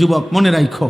যুবক, মনে রাখো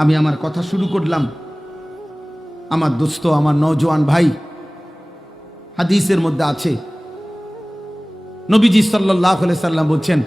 আমি আমার কথা শুরু করলাম। আমার দোস্ত, আমার নওজোয়ান ভাই, হাদিসের মধ্যে আছে। নবীজি সাল্লাহ সাল্লাম বলছেন,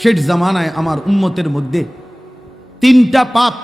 শেষ জামানায় আমার উন্মতের মধ্যে তিনটা পাপ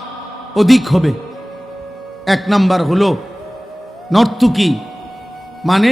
অধিক হবে। এক নাম্বার হলো নর্তুকি মানে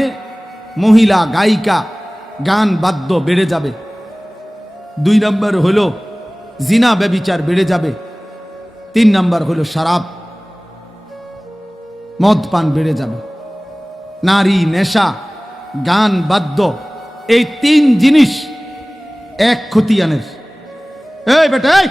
মহিলা, গায়িকা, গান বাদ্য বেড়ে যাবে। দুই নাম্বার হলো জিনা ব্যবিচার বেড়ে যাবে। তিন নাম্বার হলো শারাব। মদ পান বেড়ে যাবে। নারী, নেশা, গান, বাদ্য, এই তিন জিনিস এক খতিয়ানের। এই বেটা, এই!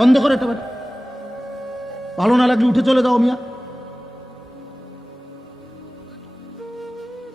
বন্ধ করে এটা বেটা। ভালো না লাগলে উঠে চলে যাও মিয়া।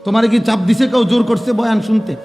তোমার কি চাপ দিছে কেউ জোর করছে বয়ান শুনতে?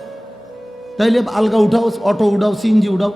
তাইলে আলগা উঠাও, অটো উঠাও, সিএনজি উঠাও।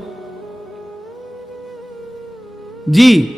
জি।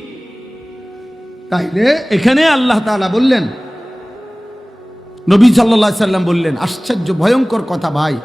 তাইলে এখানে আল্লাহ তাআলা বললেন, নবী সাল্লাল্লাহু সাল্লাম বললেন, আশ্চর্য, ভয়ঙ্কর কথা ভাই।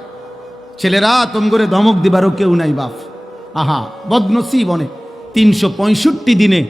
ছেলেরা তোম করে ধমক দিবারও কেউ নাই বাপ। আহা, বদনসিব অনেক। তিনশো পঁয়ষট্টি দিনে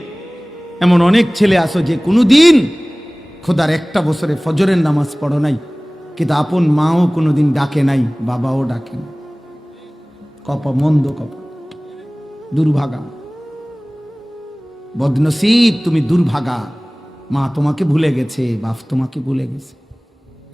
এমন অনেক ছেলে আসো যে কোনো দিন খোদার একটা বছরে ফজরের নামাজ পড়ো নাই। কিন্তু আপন মাও কোনোদিন ডাকে নাই, বাবাও ডাকে না কপ, মন্দ কপ। দুর্ভাগা। বদনসিব, তুমি দুর্ভাগা। মা তোমাকে ভুলে গেছে, বাপ তোমাকে ভুলে গেছে।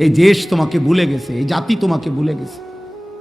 এই দেশ তোমাকে ভুলে গেছে, এই জাতি তোমাকে ভুলে গেছে।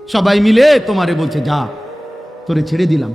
সবাই মিলে তোমারে বলছে, যা, তোরে ছেড়ে দিলাম।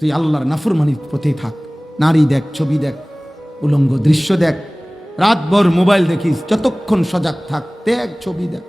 তুই আল্লাহর নাফরমানির পথে থাক। নারী দেখ, ছবি দেখ, উলঙ্গ দৃশ্য দেখ। রাতভর মোবাইল দেখিস, যতক্ষণ সজাগ থাক, দেখ, ছবি দেখ।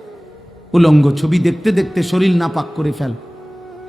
উলঙ্গ ছবি দেখতে দেখতে শরীর নাপাক করে ফেল।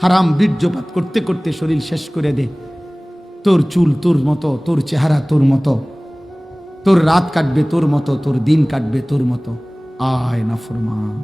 হারাম বীর্যপাত করতে করতে শরীর শেষ করে দে। তোর চুল তোর মতো, তোর চেহারা তোর মতো। তোর রাত কাটবে তোর মতো, তোর দিন কাটবে তোর মতো। আয় না ফরমা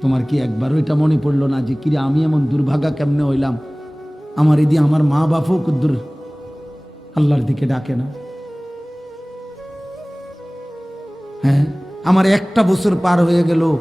তোমার কি একবারও এটা মনে পড়ল না যে, কিরে, আমি এমন দুর্ভাগা কেমনে হইলাম? আমার এদি আমার মা বাপও কুদ্দুর। আল্লাহর দিকে ডাকে না? হ্যাঁ আমার একটা বছর পার হয়ে গেল।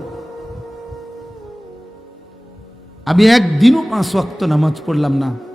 আমি একদিনও পাঁচ ওয়াক্ত নামাজ পড়লাম না।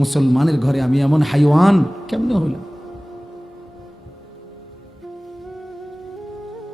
মুসলমানের ঘরে আমি এমন হাইওয়ান, কেমনে হইলাম?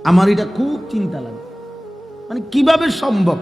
আমার এটা খুব চিন্তা লাগে। মানে কীভাবে সম্ভব?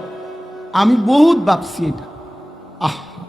আমি বহুত ভাবছি এটা। আহ,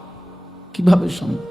কীভাবে সম্ভব?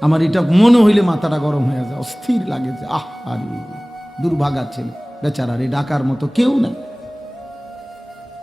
আমার এটা মনে হইলে মাথাটা গরম হয়ে যায়, অস্থির লাগে যে, আহ, আরে, দুর্ভাগা ছেলে, বেচারা রে, ডাকার মতো কেউ নাই।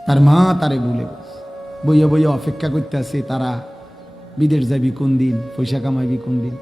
তার মা তারে বলে, বইয়ে বইয়ে অপেক্ষা করতে আছে তারা বিদেশ যাবি কোন দিন? পয়সা কামাইবি কোন দিন?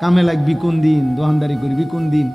কামে লাগবি কোন দিন? দোকানদারি করবি কোন দিন?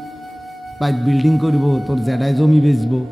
বাইক বিল্ডিং করব, তোর জেডায় জমি বেচবো।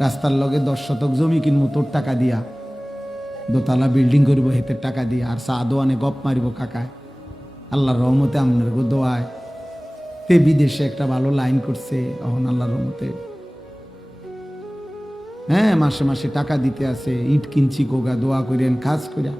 রাস্তার লগে দশ শতক জমি কিনবো, তোর টাকা দিয়া। দোতলা বিল্ডিং করব, হেতের টাকা দিয়ে। আর চা দোয়ানে গপ মারিব কাকায়। আল্লাহর রহমতে আপনার দোয়ায়। তে বিদেশে একটা ভালো লাইন করছে এখন আল্লাহর রহমতে। হ্যাঁ মাসে মাসে টাকা দিতে আছে ইট কিনছি গোগা, দোয়া করেন, খাস করিয়া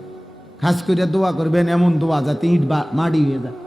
খাস করিয়া দোয়া করবেন, এমন দোয়া যাতে ইট মাটি হয়ে যায়।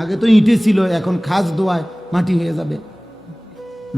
আগে তো ইটে ছিল, এখন খাস দোয়ায় মাটি হয়ে যাবে।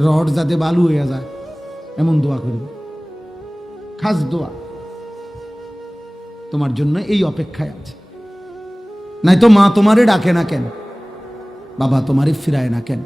রড যাতে বালু হয়ে যায়, এমন দোয়া করবে খাস দোয়া। তোমার জন্য এই অপেক্ষায় আছে। নাই তো মা তোমারে ডাকে না কেন? বাবা তোমারে ফিরায় না কেন?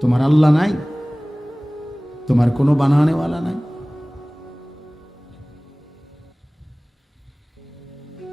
তোমার আল্লাহ নাই, তোমার কোনো বানানেওয়ালা নাই।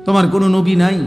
তোমার কোনো নবী নাই,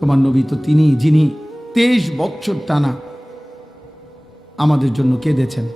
তোমার নবী তো তিনি, যিনি তেইশ বছর টানা আমাদের জন্য কেঁদেছেন।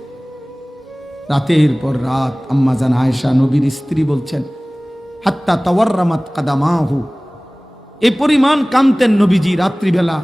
রাতের পর রাত আম্মা জান আয়েশা নবীর স্ত্রী বলছেন, হাত্তা তাওয়ার্রামাত কাদামাহু। এ পরিমাণ কান্তেন নবীজি রাত্রিবেলা।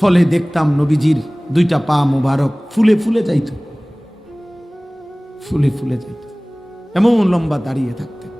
ফলে দেখতাম নবীজির দুইটা পা মোবারক ফুলে ফুলে যাইত। ফুলে ফুলে যাইত। এমন লম্বা দাঁড়িয়ে থাকতেন।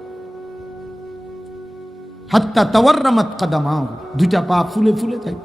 হাত্তা তাওয়ার্রামাত কাদামাহু, দুইটা পা ফুলে ফুলে যাইত।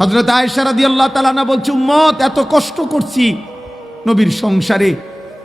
হজরত আয়েশা রাদিয়াল্লাহু আল্লাহ তালানা বলছে, উম্মত, এত কষ্ট করছি নবীর সংসারে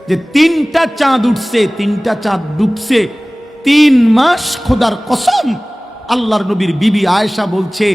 যে তিনটা চাঁদ উঠছে, তিনটা চাঁদ ডুবছে, তিন মাস খোদার কসম আল্লাহর নবীর বিবি আয়েশা বলছে,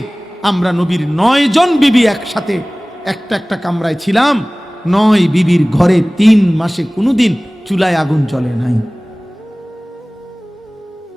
আমরা নবীর নয় জন বিবি একসাথে একটা একটা কামরায় ছিলাম। নয় বিবির ঘরে তিন মাসে কোনোদিন চুলায় আগুন জ্বলে নাই।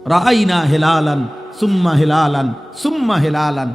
রাইনা হেলালান, সুম্মা হেলালান সুম্মা হেলালান,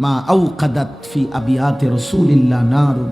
মা আউকাদাত ফি আবিয়াতে রসুলিল্লাহ নারুন।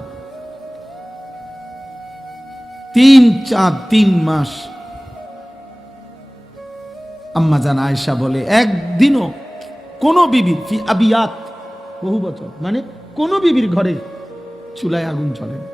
তিন চাঁদ, তিন মাস আম্মা জান আয়েশা বলে, একদিনও কোন বিবি ফি আবিয়াত বহু বছর মানে কোন বিবির ঘরে চুলায় আগুন চলে না।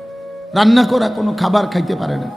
রান্না করা কোনো খাবার খাইতে পারে না।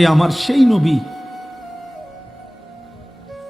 এ আমার সেই নবী,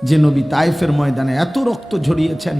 যে নবী তায়েফের ময়দানে এত রক্ত ঝরিয়েছেন,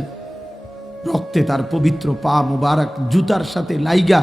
রক্তে তার পবিত্র পা মুবারক, জুতার সাথে লাইগা।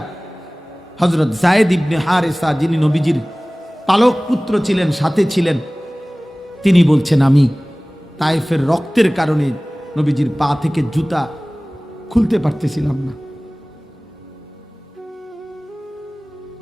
হজরত জায়েদ ইবনে হারেসা, যিনি নবীজির পালক পুত্র ছিলেন, সাথে ছিলেন তিনি বলছেন, আমি তায়েফের রক্তের কারণে নবীজির পা থেকে জুতা খুলতে পারতেছিলাম না।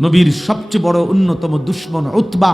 নবীর সবচেয়ে বড় অন্যতম দুশ্মন উতবা,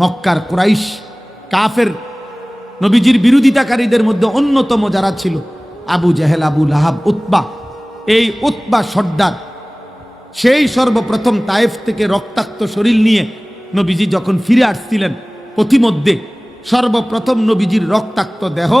মক্কার ক্রাইশ, কাফের, নবীজির বিরোধিতাকারীদের মধ্যে অন্যতম যারা ছিল, Abu Jahl, Abu Lahab Utba. এই উতবা সর্দার, সেই সর্বপ্রথম তায়েফ থেকে রক্তাক্ত শরীর নিয়ে নবীজি যখন ফিরে আসছিলেন পথিমধ্যে সর্বপ্রথম নবীজির রক্তাক্ত দেহ,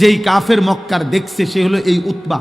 যেই কাফের মক্কার দেখছে সে হলো এই উতবা।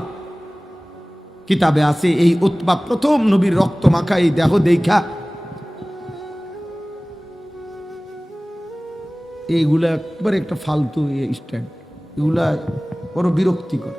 কিতাবে আছে, এই উতবা প্রথম নবীর রক্ত মাখা, এই দেহ দেখা। এইগুলা একবারে একটা ফালতু স্ট্যান্ড। এগুলা বড় বিরক্তিকর।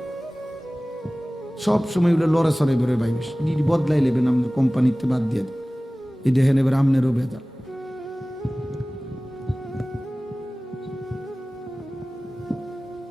সব সময় এগুলো লড়ে সরে বেরোয় নিজে বদলাই নেবেন আমাদের কোম্পানিতে বাদ দিয়ে দেন এই দেখেন এবার আমনেরও বেদাল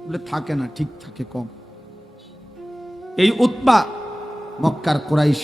এগুলো থাকে না, ঠিক থাকে কম। এই উৎপা মক্কার কোরাইশ,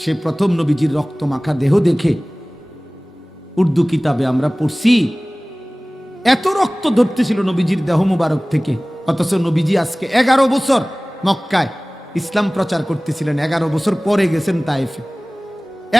সে প্রথম নবীজির রক্ত মাখা দেহ দেখে উর্দু কিতাবে আমরা পড়ছি, এত রক্ত ধরতেছিল নবীজির দেহ মুবারক থেকে, অথচ নবীজি আজকে এগারো বছর মক্কায় ইসলাম প্রচার করতেছিলেন, এগারো বছর পরে গেছেন তাইফে।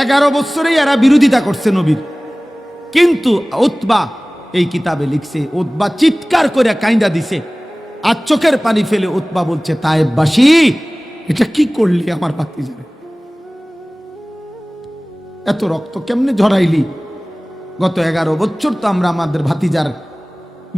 এগারো বছরেই এরা বিরোধিতা করছে নবীর। কিন্তু ওতবা এই কিতাবে লিখছে ওতবা চিৎকার করে কাইন্দা দিছে। আর চোখের পানি ফেলে ওতবা বলছে তায়েববাসী এটা কি করলি আমার পাতি যাবে এত রক্ত কেমনে ঝরাইলি? গত এগারো বছর তো আমরা আমাদের ভাতিজার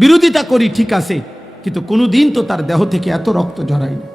বিরোধিতা করি, ঠিক আছে, কিন্তু কোনোদিন তো তার দেহ থেকে এত রক্ত ঝরাইনি।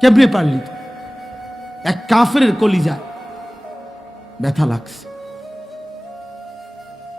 কেমনে পারলি এক কাফের কলিজায় ব্যথা লাগছে।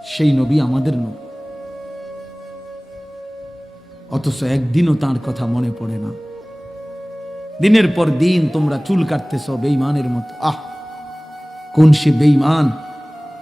সেই নবী আমাদের নবী। অথচ একদিনও তার কথা মনে পড়ে না। দিনের পর দিন তোমরা চুল কাটতেছ বেইমানের মতো। আহ, কোন সে বেইমান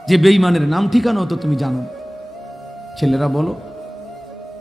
যে বেইমানের নাম ঠিকানা তো তুমি জানো ছেলেরা বলো,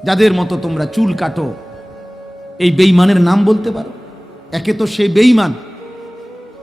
যাদের মতো তোমরা চুল কাটো, এই বেইমানের নাম বলতে পারো? একে তো সে বেইমান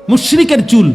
মুশরিকের চুল।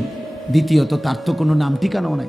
দ্বিতীয়ত তার তো কোনো নাম ঠিকানাও নাই।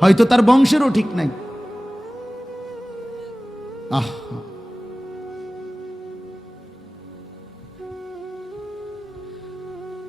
হয়তো তার বংশেরও ঠিক নাই। আহ।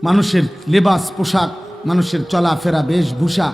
মানুষের লেবাস, পোশাক, মানুষের চলাফেরা, বেশভূষা,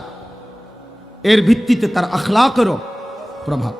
এর ভিত্তিতে তার আখলাকেরও প্রভাব।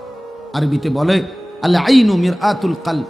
আরবিতে বলে আল্লাহ আইনু মির আতুল কাল।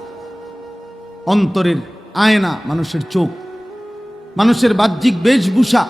অন্তরের আয়না, মানুষের চোখ। মানুষের বাহ্যিক বেশভূষা,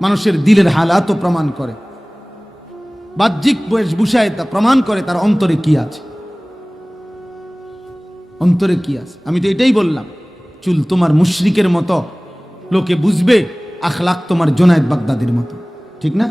মানুষের দিলের হালাতও প্রমাণ করে। বাহ্যিক বেশভূষায় তা প্রমাণ করে তার অন্তরে কি আছে। অন্তরে কি আছে? আমি তো এটাই বললাম। চুল তোমার মুশরিকের মতো। লোকে বুঝবে আখলাক তোমার জোনায়েদ বাগদাদের মতো। ঠিক না?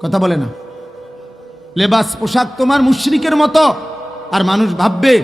কথা বলে না। লেবাস পোশাক তোমার মুশরিকের মতো। আর মানুষ ভাববে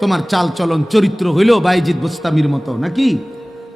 তোমার চাল চলন চরিত্র হইলেও বাইজিৎ বোস্তামির মতো। নাকি?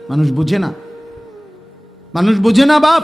মানুষ বুঝে না। মানুষ বুঝে না বাপ।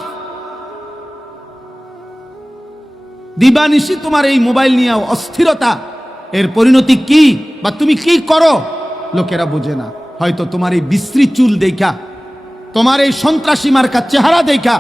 দিবানিশি তোমার এই মোবাইল নিয়ে অস্থিরতা। এর পরিণতি কি বা তুমি কি করো? লোকেরা বোঝে না। হয়তো তোমার এই বিশ্রী চুল দেখা, তোমার এই সন্ত্রাসী মার্কা চেহারা দেখা,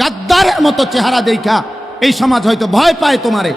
গাদ্দারের মতো চেহারা দেখা। এই সমাজ হয়তো ভয় পায় তোমারে।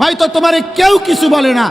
হয়তো তোমারে কেউ কিছু বলে না।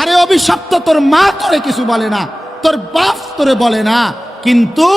আরে অভিশপ্ত তোর মা তোরে কিছু বলে না, তোর বাপ তোরে বলে না। কিন্তু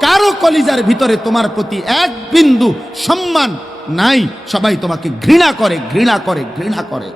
কারও কলিজার ভিতরে তোমার প্রতি এক বিন্দু সম্মান নাই, সবাই তোমাকে ঘৃণা করে ঘৃণা করে ঘৃণা করে।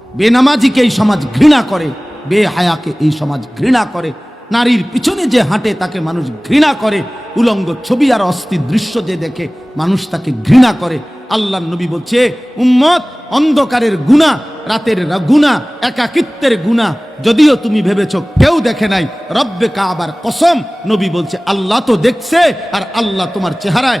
বেনামাজিকে এই সমাজ ঘৃণা করে, বেহায়াকে এই সমাজ ঘৃণা করে। নারীর পিছনে যে হাঁটে, তাকে মানুষ ঘৃণা করে। উলঙ্গ ছবি আর অস্থির দৃশ্য যে দেখে, মানুষ তাকে ঘৃণা করে। আল্লাহ নবী বলছে, উম্মত, অন্ধকারের গুণা, রাতের গুণা, একাকিত্বের গুণা। যদিও তুমি ভেবেছ কেউ দেখে নাই, রব্বে কাবার কসম, নবী বলছে, আল্লাহ তো দেখছে, আর আল্লাহ তোমার চেহারায়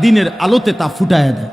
দিনের আলোতে তা ফুটায় দেয়।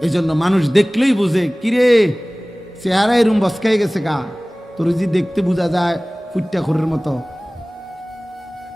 এই জন্য মানুষ দেখলেই বুঝে, কিরে, চেহারায় এরম বসকাই গেছে গা। তোর যে দেখতে বোঝা যায়, ফুটটা খোরের মতো।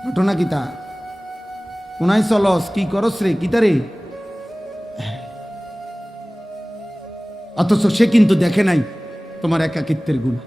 ঘটনা কি তা? কোনাই চলস? কি করস রে? কি রে? অথচ সে কিন্তু দেখে নাই তোমার একাকিত্বের গুণা।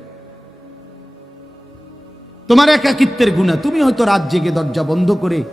তোমার একাকিত্বের গুণা। তুমি হয়তো রাত জেগে দরজা বন্ধ করে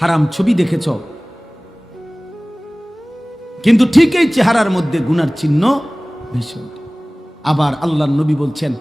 হারাম ছবি দেখেছ। কিন্তু ঠিক এই চেহারার মধ্যে গুনার চিহ্ন ওঠে। আবার আল্লাহ নবী বলছেন,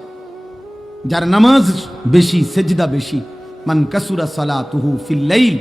যার নামাজ বেশি, সেজদা বেশি, মান কাসুরা সালাতুহু ফিল লাইল,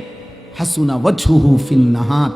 হাসুনা ওয়াজহুহু ফিন নাহার।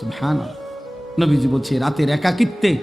সুবহানাল্লাহ। নবীজি বলছে, রাতের একাকিত্বে,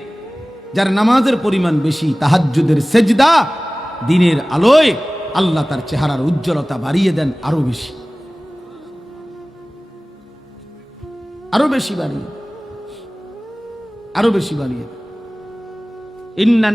যার নামাজের পরিমাণ বেশি, তাহাজ্জুদের সেজদা, দিনের আলোয় আল্লাহ তার চেহারার উজ্জ্বলতা বাড়িয়ে দেন আরও বেশি। আরও বেশি বাড়িয়ে আরও বেশি বাড়িয়ে ইন্না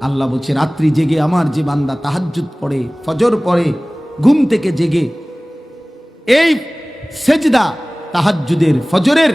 আল্লাহ বলছে, রাত্রি জেগে আমার যে বান্দা তাহাজ্জুদ পড়ে, ফজর পড়ে, ঘুম থেকে জেগে এই সেজদা তাহাজ্জুদের ফজরের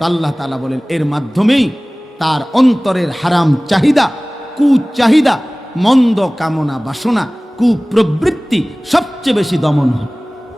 আল্লাহ তাআলা বলেন, এর মাধ্যমেই তার অন্তরের হারাম চাহিদা কু চাহিদা মন্দ কামনা বাসনা, কুপ্রবৃত্তি সবচেয়ে বেশি দমন হয়।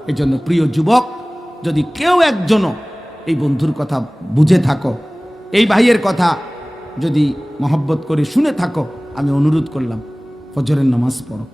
এজন্য প্রিয় যুবক, যদি কেউ একজনও এই বন্ধুর কথা বুঝে থাকো, এই ভাইয়ের কথা যদি মহব্বত করে শুনে থাকো, আমি অনুরোধ করলাম, ফজরের নামাজ পড়ো।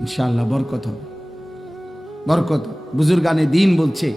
ইনশাআল্লাহ বরকত হবে। বরকত, বুজুর্গানে দিন বলছে,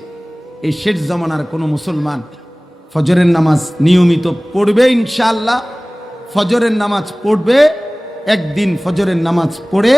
এই শেষ জমানার কোনো মুসলমান ফজরের নামাজ নিয়মিত পড়বে ইনশাআল্লাহ। ফজরের নামাজ পড়বে, একদিন ফজরের নামাজ পড়ে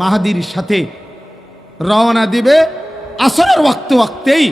মাহাদির সাথে রওনা দিবে। আসরের ওয়াক্ত ওয়াক্তেই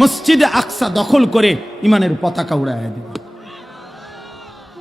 মসজিদে আকসা দখল করে ইমানের পতাকা উড়াইয়া দিবে।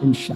ইনশা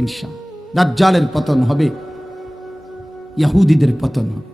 ইনশা দাজ্জালের পতন হবে, ইয়াহুদিদের পতন হবে।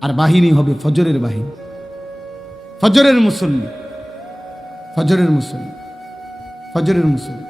আর বাহিনী হবে ফজরের বাহিনী। ফজরের মুসল্লি। ফজরের মুসল্লি। ফজরের মুসল্লি।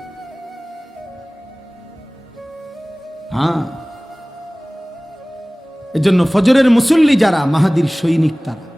হ্যাঁ। এজন্য ফজরের মুসল্লি যারা, মাহাদির সৈনিক তারা।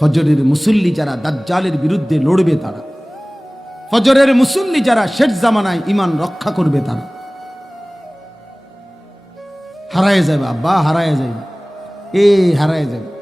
ফজরের মুসল্লি যারা, দাজ্জালের বিরুদ্ধে লড়বে তারা। ফজরের মুসল্লি যারা, শেষ জামানায় ইমান রক্ষা করবে তারা। হারায় যাবে আব্বা, হারায় যাবে এ হারায় যাবে।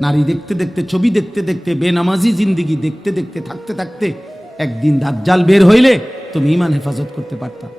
নারী দেখতে দেখতে, ছবি দেখতে দেখতে, বেনামাজি জিন্দিগি দেখতে দেখতে, থাকতে থাকতে একদিন দাজ্জাল বের হইলে তুমি ইমান হেফাজত করতে পারতাম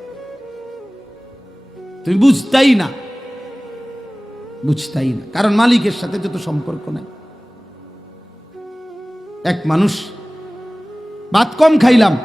তুমি বুঝতাই না। বুঝতাই না। কারণ মালিকের সাথে যত সম্পর্ক নাই। এক মানুষ, ভাত কম খাইলাম,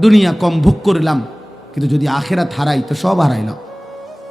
দুনিয়া কম ভোগ করলাম, কিন্তু যদি আখেরাত হারাই, তো সব হারাইলাম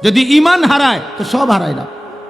যদি ইমান হারায়, তো সব হারাইলাম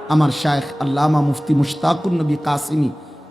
আমার শায়েখ আল্লামা মুফতি মুশতাকুর নবী কাসিমি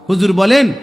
হুজুর বলেন,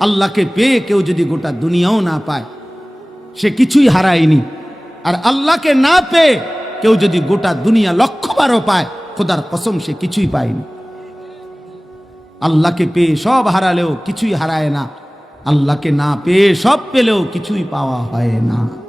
আল্লাহকে পেয়ে কেউ যদি গোটা দুনিয়াও না পায়, সে কিছুই হারায়নি। আর আল্লাহকে না পেয়ে কেউ যদি গোটা দুনিয়া লক্ষ্যবারও পায়, খোদার কসম সে কিছুই পায়নি। আল্লাহকে পেয়ে সব হারালেও কিছুই হারায় না। আল্লাহকে না পেয়ে সব পেলেও কিছুই পাওয়া হয় না।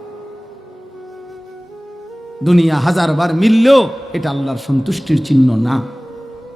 দুনিয়া হাজার বার মিললেও এটা আল্লাহর সন্তুষ্টির চিহ্ন না।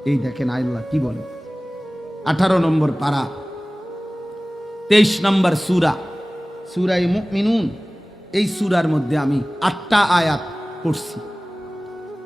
এই দেখেন আল্লাহ কি বলে? আঠারো নম্বর পাড়া তেইশ নম্বর সুরা। সুরাই মুমিনুন। এই সুরার মধ্যে আমি আটটা আয়াত পড়ছি।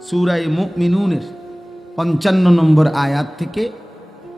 সুরাই মুমিনুনের পঞ্চান্ন নম্বর আয়াত থেকে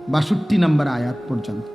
বাষট্টি নম্বর আয়াত পর্যন্ত।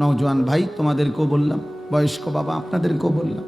নওজোয়ান ভাই, তোমাদেরকেও বললাম, বয়স্ক বাবা, আপনাদেরকেও বললাম।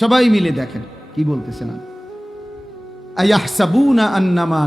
সবাই মিলে দেখেন কি বলতেছেন আমি আন্নামা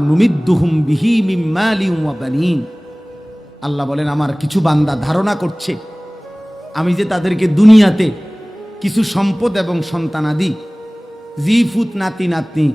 আল্লাহ বলেন, আমার কিছু বান্দা ধারণা করছে, আমি যে তাদেরকে দুনিয়াতে কিছু সম্পদ এবং সন্তানাদি জি ফুত নাতি নাতনি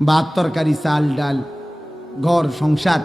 বা তরকারি চাল ডাল, ঘর, সংসার,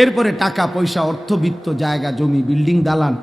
এরপরে টাকা, পয়সা অর্থবিত্ত জায়গা, জমি, বিল্ডিং, দালান,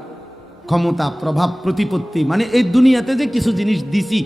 ক্ষমতা, প্রভাব, প্রতিপত্তি মানে এই দুনিয়াতে যে কিছু জিনিস দিছি,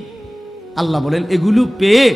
আল্লাহ বলেন, এগুলো পেয়ে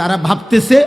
তারা ভাবতেছে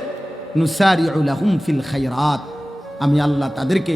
ফিল খায়রাত। আমি আল্লাহ তাদেরকে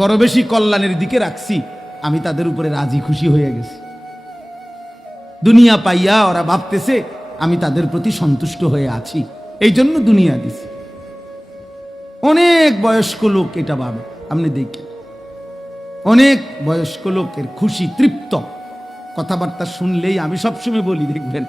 বড় বেশি কল্যাণের দিকে রাখছি, আমি তাদের উপরে রাজি খুশি হয়ে গেছি। দুনিয়া পাইয়া ওরা ভাবতেছে, আমি তাদের প্রতি সন্তুষ্ট হয়ে আছি, এই জন্য দুনিয়া দিছি। অনেক বয়স্ক লোক এটা ভাবে, আপনি দেখি। অনেক বয়স্ক লোকের খুশি তৃপ্ত। কথাবার্তা শুনলেই আমি সবসময় বলি, দেখবেন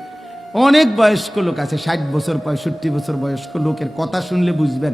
অনেক বয়স্ক লোক আছে, ষাট বছর, পঁয়ষট্টি বছর বয়স্ক লোকের কথা শুনলে বুঝবেন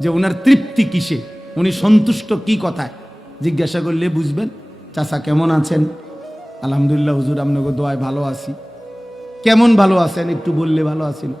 যে ওনার তৃপ্তি কিসে, উনি সন্তুষ্ট কি কথায়? জিজ্ঞাসা করলে বুঝবেন, চাচা কেমন আছেন? আলহামদুলিল্লাহ, হুজুর, আপনাকে দোয়ায় ভালো আছি। কেমন ভালো আছেন? একটু বললে ভালো আছেন।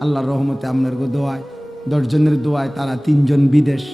আল্লাহর রহমতে আপনার গো দোয়ায়, দশজনের দোয়ায় তারা তিনজন বিদেশ।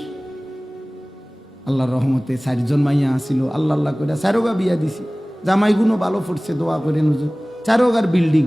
আল্লাহর রহমতে চারজন মাইয়া আসিল আল্লাহ আল্লাহ করে চারোগা বিয়া দিছি। জামাইগুনো ভালো ফুটছে দোয়া করে নুজুর চারোগার বিল্ডিং।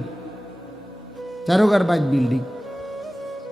চারোগার বাইক বিল্ডিং।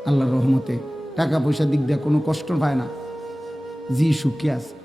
আল্লাহর রহমতে টাকা পয়সা দিক দিয়ে কোনো কষ্ট পায় না। জি সুখে আছে।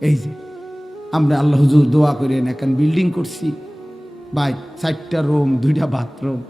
এই যে, আমরা আল্লাহ হুজুর দোয়া করে এখন বিল্ডিং করছি। বাই চারটা রুম, দুইটা বাথরুম।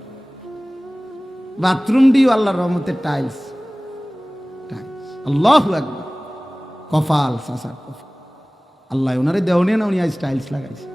বাথরুম দিও আল্লাহর রহমতে টাইলস। টাইলস। আল্লাহ একবার কফাল সাসার কফাল আল্লাহ ওনারে দেওয়া না উনি আজ টাইলস লাগাইছে।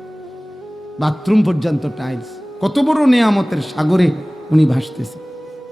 বাথরুম পর্যন্ত টাইলস। কত বড় নেয়ামতের সাগরে উনি ভাসতেছে।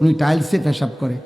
উনি টাইলসে পেশাব করে।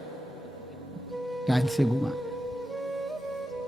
টাইলসে ঘুমা।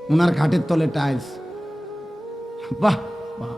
ওনার ঘাটের তলে টাইলস বাহ বাহ।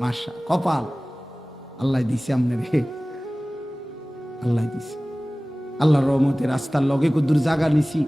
মাসা কপাল। আল্লাহ দিছে আমনে রে আল্লাহ দিছে। আল্লাহ রহমতে রাস্তার লগে কুদ্দুর জাগা নিছি।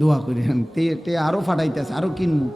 দোয়া করে তে তে আরও ফাটাইতেছে, আরও কিনবো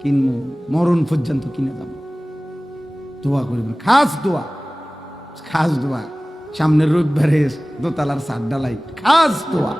কিনবো মরণ পর্যন্ত কিনে যাব। দোয়া করবেন খাস দোয়া খাস দোয়া। সামনের রবিবারে দোতলার সার ডালাই খাস দোয়া।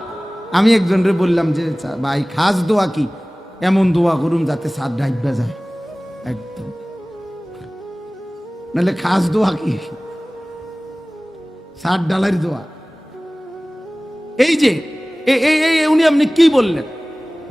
আমি একজনরে বললাম যে ভাই, খাস দোয়া কি? এমন দোয়া করুন যাতে সার ডাইবা যায়। একদম। নাহলে খাস দোয়া কি? সার ডালার দোয়া। এই যে উনি আপনি কি বললেন?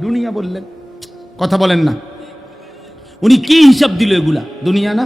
দুনিয়া বললেন। কথা বলেন না। উনি কি হিসাব দিল এগুলা? দুনিয়া না?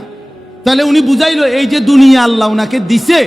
তাহলে উনি বুঝাইলো, এই যে দুনিয়া আল্লাহ ওনাকে দিছে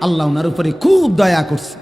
আল্লাহ ওনার উপরে খুব দয়া করছে।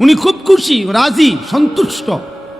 উনি খুব খুশি, রাজি, সন্তুষ্ট।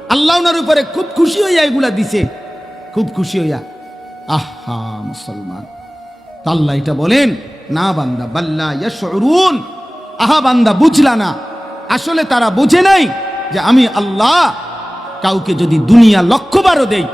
আল্লাহ ওনার উপরে খুব খুশি হইয়া এগুলা দিছে। খুব খুশি হইয়া, আহা, মুসলমান। আল্লাহ এটা বলেন, না বান্দা বাল্লা ইয়াশউরুন। আহা বান্দা, বুঝলা না। আসলে তারা বুঝে নাই যে আমি আল্লাহ। কাউকে যদি দুনিয়া লক্ষ বারো দেই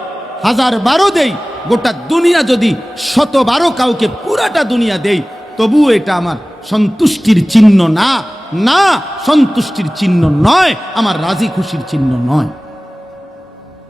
হাজার বারো দেই, গোটা দুনিয়া যদি শতবারও কাউকে পুরাটা দুনিয়া দেই, তবুও এটা আমার সন্তুষ্টির চিহ্ন না না, সন্তুষ্টির চিহ্ন নয়, আমার রাজি খুশির চিহ্ন নয়।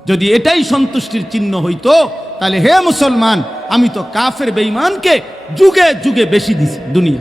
যদি এটাই সন্তুষ্টির চিহ্ন হইতো, তাহলে হে মুসলমান, আমি তো কাফের বেঈমানকে যুগে যুগে বেশি দিছি দুনিয়া।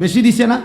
বেশি দিছে না?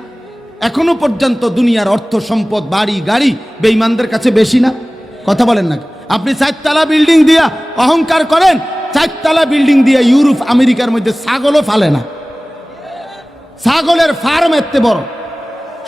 এখনও পর্যন্ত দুনিয়ার অর্থ, সম্পদ, বাড়ি, গাড়ি বেঈমানদের কাছে বেশি না? কথা বলেন না। আপনি চারতলা বিল্ডিং দিয়া অহংকার করেন, চারতলা বিল্ডিং দিয়া ইউরোপ, আমেরিকার মধ্যে ছাগলও ফালে না। ছাগলের ফার্ম এতে বড়।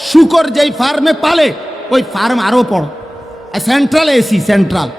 শুকর যেই ফার্মে পালে, ওই ফার্ম আরও বড়। Central AC central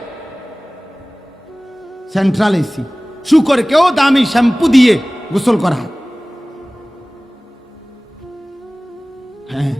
central AC শুকরকেও দামি শ্যাম্পু দিয়ে গোসল করা হয়। হ্যাঁ।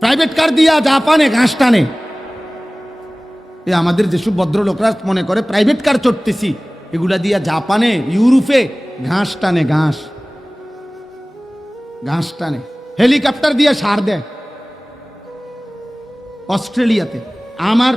প্রাইভেট কার দিয়া জাপানে ঘাস টানে এ আমাদের যেসব ভদ্রলোকরা মনে করে প্রাইভেট কার চড়তেছি। এগুলা দিয়া জাপানে, ইউরোপে ঘাস টানে ঘাস ঘাস টানে হেলিকপ্টার দিয়ে সার দেয়। অস্ট্রেলিয়াতে। আমার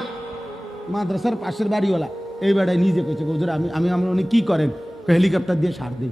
মাদ্রাসার পাশের বাড়িওয়ালা। এই বেড়ায় নিজে কইছে, হুজুর, আমি আমি, আমরা উনি কি করেন? হেলিকপ্টার দিয়ে সার দিই।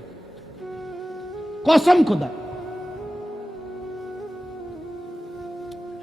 কসম খোদা।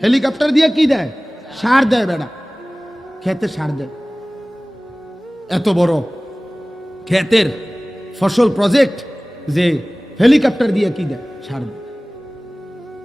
হেলিকপ্টার দিয়ে কি দেয়? সার দেয় বেড়া। খেতে সার দেয়। এত বড় ক্ষেতের ফসল প্রজেক্ট যে হেলিকপ্টার দিয়ে কি দেয় সার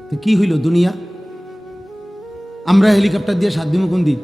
তো কি হইল দুনিয়া? আমরা হেলিকপ্টার দিয়ে সাত দিন কোন দিন?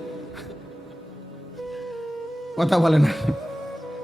কথা বলে না।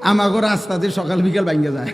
আমাগো রাস্তা দিয়ে সকাল বিকাল ভাঙ্গে যায়।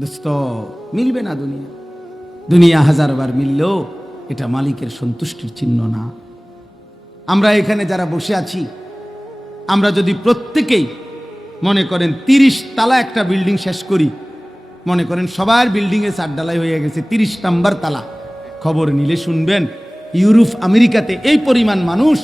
দোস্ত, মিলবে না দুনিয়া। দুনিয়া হাজারবার মিললেও এটা মালিকের সন্তুষ্টির চিহ্ন না। আমরা এখানে যারা বসে আছি, আমরা যদি প্রত্যেকেই মনে করেন তিরিশ তালা একটা বিল্ডিং শেষ করি। মনে করেন সবার বিল্ডিংয়ে চারডালাই হয়ে গেছে, তিরিশ নাম্বার তালা। খবর নিলে শুনবেন, ইউরোপ, আমেরিকাতে এই পরিমাণ মানুষ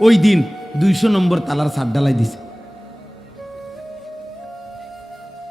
ওই দিন দুইশো নম্বর তালার চারডালাই দিছে।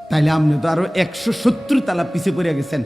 তাইলে আপনি তো আরও একশো সত্তর তালা পিছিয়ে পড়ে গেছেন।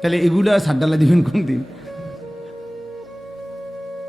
তাহলে এগুলো চারডালা দিবেন কোন দিন?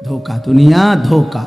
ধোকা, দুনিয়া ধোকা।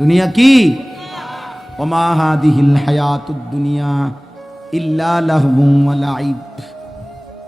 দুনিয়া কি?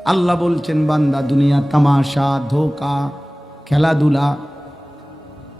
আল্লাহ বলছেন, বান্দা, দুনিয়া তামাশা, ধোকা, খেলাধুলা।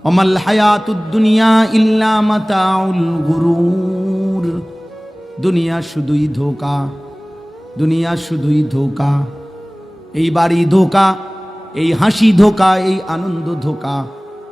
অমাল হায়াতুদ দুনিয়া ইল্লা মাতাউল গুরুর। দুনিয়া শুধুই ধোকা, দুনিয়া শুধুই ধোকা। এই বাড়ি ধোকা, এই হাসি ধোকা, এই আনন্দ ধোকা,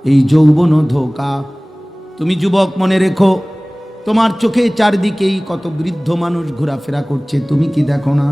এই যৌবন ধোকা। তুমি যুবক মনে রেখো তোমার চোখে চারদিকেই কত বৃদ্ধ মানুষ ঘোরাফেরা করছে, তুমি কি দেখো না?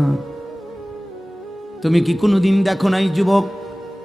তুমি কি কোনোদিন দেখো নাই, যুবক?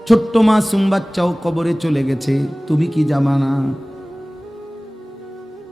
ছোট্ট মাসুম বাচ্চাও কবরে চলে গেছে, তুমি কি জামানা?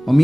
মান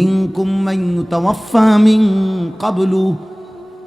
মিন ক্বাবলু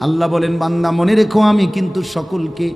আল্লাহ বলেন, বান্দা, মনে রেখো আমি কিন্তু সকলকে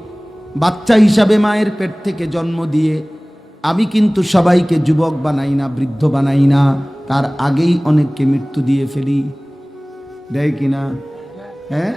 বাচ্চা হিসাবে মায়ের পেট থেকে জন্ম দিয়ে, আমি কিন্তু সবাইকে যুবক বানাই না, বৃদ্ধ বানাই না। তার আগেই অনেককে মৃত্যু দিয়ে ফেলি। দেয় কিনা হ্যাঁ?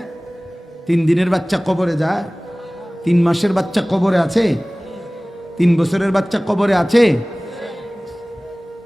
তিন দিনের বাচ্চা কবরে যায়। তিন মাসের বাচ্চা কবরে আছে। তিন বছরের বাচ্চা কবরে আছে।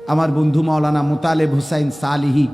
আমার বন্ধু মাওলানা মোতালেব হুসাইন সালিহি,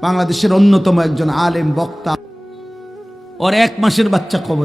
বাংলাদেশের অন্যতম একজন আলেম বক্তা। ওর এক মাসের বাচ্চা কবর